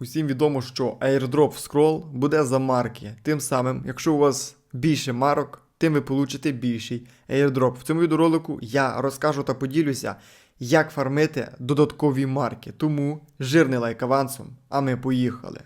Усім відомо, що airdrop Scroll буде за марки. Тим самим, якщо у вас більше марок, тим ви получите більший airdrop. В цьому відеоролику я розкажу та поділюся, як фармити додаткові марки. Тому жирний лайк авансом, а ми поїхали.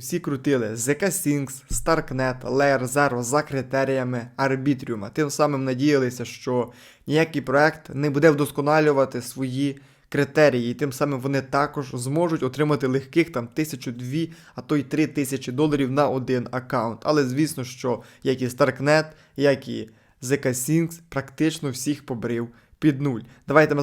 Усі крутили ZK Sinks, Starknet, Layer Zero за критеріями арбітріума. Тим самим надіялися, що ніякий проект не буде вдосконалювати свої критерії, і тим самим вони також зможуть отримати легких там тисячу дві, а то й три тисячі доларів на один аккаунт. Але звісно, що як і Starknet, як і ZK Sinks практично всіх побрив під нуль. Давайте ми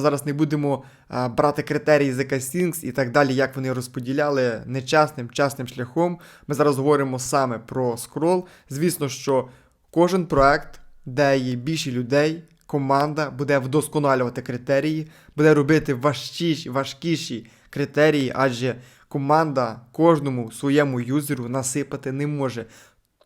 зараз не будемо а, брати критерії ZK Sinks і так далі, як вони розподіляли нечасним, часним шляхом. Ми зараз говоримо саме про скрол. Звісно, що кожен проект, де є більше людей, команда буде вдосконалювати критерії, буде робити важчіші, важкіші критерії, адже команда кожному своєму юзеру насипати не може.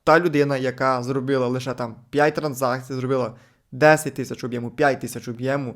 Та людина, яка зробила лише там 5 транзакцій, зробила 10 тисяч об'єму, 5 тисяч об'єму,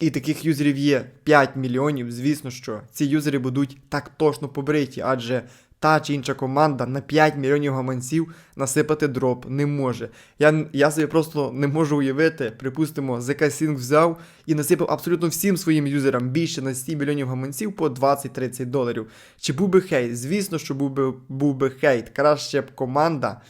і таких юзерів є 5 мільйонів, звісно, що ці юзери будуть так точно побриті, адже та чи інша команда на 5 мільйонів гаманців насипати дроп не може. Я, я собі просто не можу уявити, припустимо, ZK Sync взяв і насипав абсолютно всім своїм юзерам більше на 7 мільйонів гаманців по 20-30 доларів. Чи був би хейт? Звісно, що був би, був би хейт. Краще б команда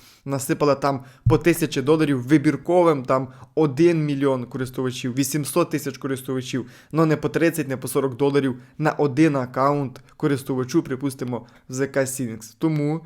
насипала там по 1000 доларів вибірковим, там 1 мільйон користувачів, 800 тисяч користувачів, але не по 30, не по 40 доларів на один аккаунт користувачу, припустимо, в ZK Syncs. Тому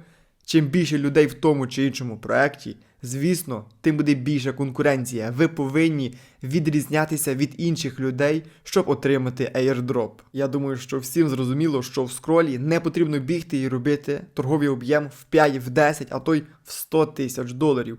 чим більше людей в тому чи іншому проєкті, звісно, тим буде більша конкуренція. Ви повинні відрізнятися від інших людей, щоб отримати airdrop. Я думаю, що всім зрозуміло, що в скролі не потрібно бігти і робити торговий об'єм в 5, в 10, а то й в 100 тисяч доларів.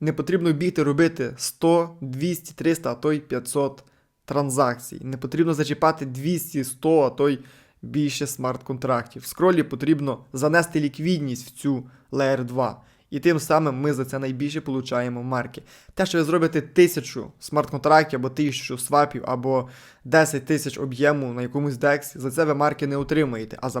Не потрібно бігти робити 100, 200, 300, а то й 500 транзакцій. Не потрібно зачіпати 200, 100, а то й більше смарт-контрактів. В скролі потрібно занести ліквідність в цю Layer 2. І тим самим ми за це найбільше получаємо марки. Те, що ви зробите тисячу смарт-контрактів або тисячу свапів, або 10 тисяч об'єму на якомусь дексі, за це ви марки не отримаєте, а за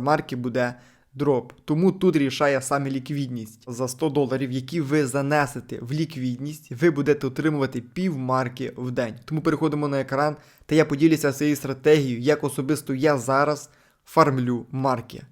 марки буде дроп. Тому тут рішає саме ліквідність. За 100 доларів, які ви занесете в ліквідність, ви будете отримувати пів марки в день. Тому переходимо на екран, та я поділюся цією стратегією, як особисто я зараз фармлю марки.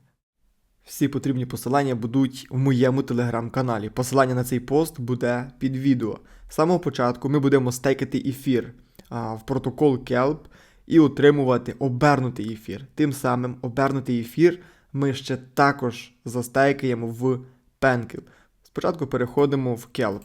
Всі потрібні посилання будуть в моєму телеграм-каналі. Посилання на цей пост буде під відео. З самого початку ми будемо стейкати ефір а, в протокол Kelp і отримувати обернутий ефір. Тим самим обернутий ефір ми ще також застейкаємо в Penkill. Спочатку переходимо в Kelp.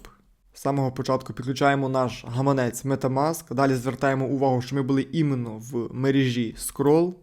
З самого початку підключаємо наш гаманець Metamask. Далі звертаємо увагу, що ми були іменно в мережі Scroll.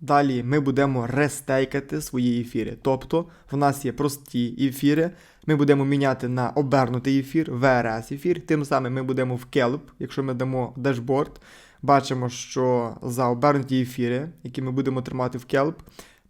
Далі ми будемо рестейкати свої ефіри. Тобто в нас є прості ефіри. Ми будемо міняти на обернутий ефір, VRS ефір. Тим самим ми будемо в Kelp, якщо ми дамо дашборд. Бачимо, що за обернуті ефіри, які ми будемо тримати в Kelp,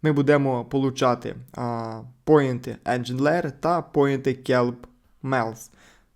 ми будемо получати а, поінти Engine Layer та поінти Kelp Mels.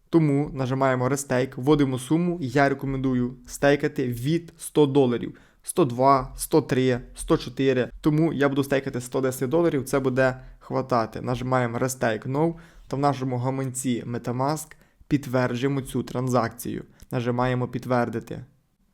Тому нажимаємо Restake, вводимо суму. Я рекомендую стейкати від 100 доларів. 102, 103, 104. Тому я буду стейкати 110 доларів, це буде хватати. Нажимаємо Restake No, та в нашому гаманці Metamask підтверджуємо цю транзакцію. Нажимаємо підтвердити.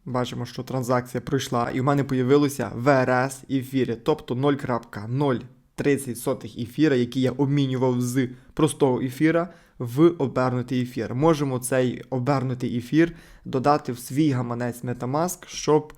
Бачимо, що транзакція пройшла, і в мене появилося VRS ефіри, тобто 0.030 ефіра, який я обмінював з простого ефіра в обернутий ефір. Можемо цей обернутий ефір додати в свій гаманець Metamask, щоб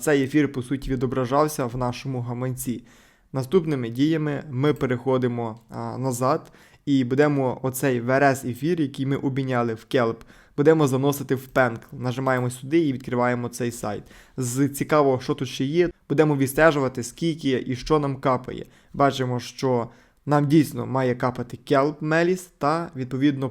цей ефір, по суті, відображався в нашому гаманці. Наступними діями ми переходимо назад і будемо оцей VRS ефір, який ми обміняли в Kelp, будемо заносити в Penk. Нажимаємо сюди і відкриваємо цей сайт. З цікавого, що тут ще є, будемо відстежувати, скільки і що нам капає. Бачимо, що нам дійсно має капати Kelp Melis та відповідно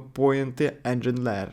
поінти Engine Layer.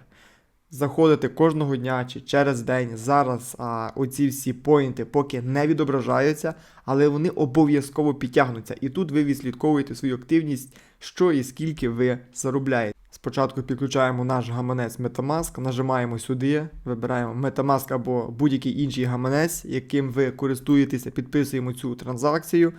Заходити кожного дня чи через день. Зараз а, оці всі поінти поки не відображаються, але вони обов'язково підтягнуться. І тут ви відслідковуєте свою активність, що і скільки ви заробляєте. Спочатку підключаємо наш гаманець Metamask, нажимаємо сюди, вибираємо Metamask або будь-який інший гаманець, яким ви користуєтеся, підписуємо цю транзакцію,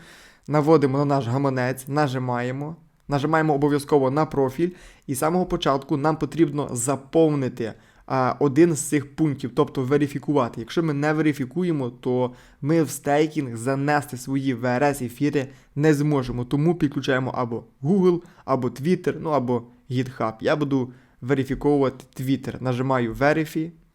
наводимо на наш гаманець, нажимаємо, нажимаємо обов'язково на профіль, і з самого початку нам потрібно заповнити а, один з цих пунктів, тобто верифікувати. Якщо ми не верифікуємо, то ми в стейкінг занести свої VRS ефіри не зможемо. Тому підключаємо або Google, або Twitter, ну або GitHub. Я буду верифіковувати Twitter. Нажимаю Verify,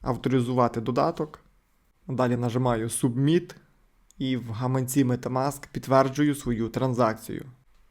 авторизувати додаток. Далі нажимаю Submit і в гаманці Metamask підтверджую свою транзакцію.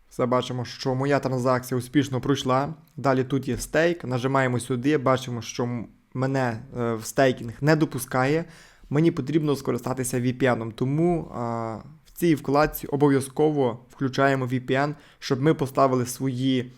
Все бачимо, що моя транзакція успішно пройшла. Далі тут є стейк. Нажимаємо сюди, бачимо, що мене е, в стейкінг не допускає. Мені потрібно скористатися VPN. Тому а, в цій вкладці обов'язково включаємо VPN, щоб ми поставили свої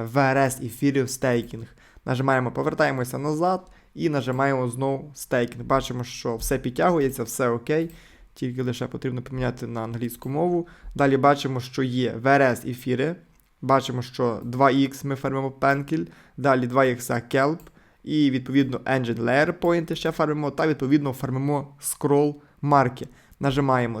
VRS ефіри в стейкінг. Нажимаємо, повертаємося назад і нажимаємо знову стейкінг. Бачимо, що все підтягується, все окей. Тільки лише потрібно поміняти на англійську мову. Далі бачимо, що є VRS ефіри. Бачимо, що 2X ми фармимо Penkill, далі 2X Kelp, і відповідно Engine Layer Point ще фармимо, та відповідно фармимо Scroll марки. Нажимаємо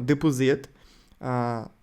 депозит,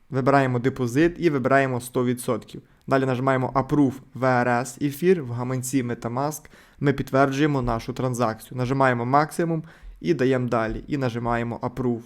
вибираємо депозит і вибираємо 100%. Далі нажимаємо Approve VRS ефір в гаманці Metamask. Ми підтверджуємо нашу транзакцію. Нажимаємо максимум і даємо далі. І нажимаємо Approve.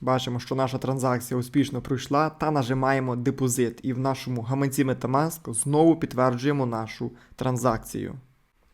Бачимо, що наша транзакція успішно пройшла та нажимаємо депозит. І в нашому гаманці Metamask знову підтверджуємо нашу транзакцію.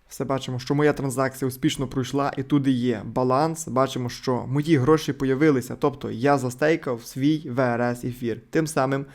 Все бачимо, що моя транзакція успішно пройшла, і туди є баланс. Бачимо, що мої гроші появилися, тобто я застейкав свій VRS ефір. Тим самим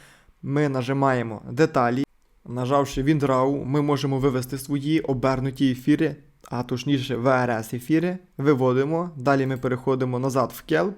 ми нажимаємо деталі. Нажавши WinRAW, ми можемо вивести свої обернуті ефіри, а точніше VRS ефіри. Виводимо. Далі ми переходимо назад в Kelp,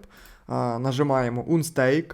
а, нажимаємо Unstake,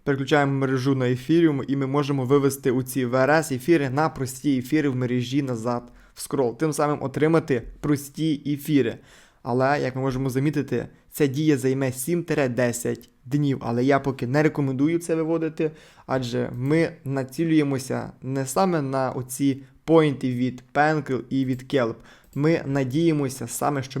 переключаємо мережу на ефіріум, і ми можемо вивести у ці VRS ефіри на прості ефіри в мережі назад в скрол. Тим самим отримати прості ефіри. Але, як ми можемо замітити, ця дія займе 7-10 днів. Але я поки не рекомендую це виводити, адже ми націлюємося не саме на оці поінти від Penkel і від Kelp. Ми надіємося саме, що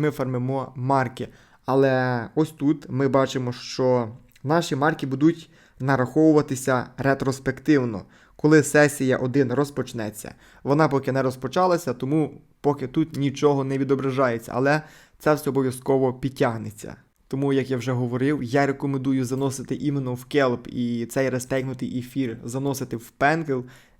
ми фармимо марки. Але ось тут ми бачимо, що наші марки будуть нараховуватися ретроспективно, коли сесія 1 розпочнеться. Вона поки не розпочалася, тому поки тут нічого не відображається, але це все обов'язково підтягнеться. Тому, як я вже говорив, я рекомендую заносити іменно в Kelp і цей рестейкнутий ефір заносити в Penkel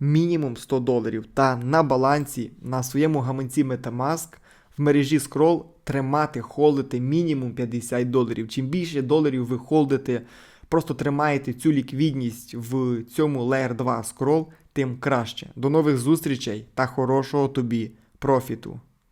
мінімум 100 доларів та на балансі на своєму гаманці Metamask в мережі Scroll тримати, холдити мінімум 50 доларів. Чим більше доларів ви холдите, просто тримаєте цю ліквідність в цьому Layer 2 Scroll, тим краще. До нових зустрічей та хорошого тобі профіту!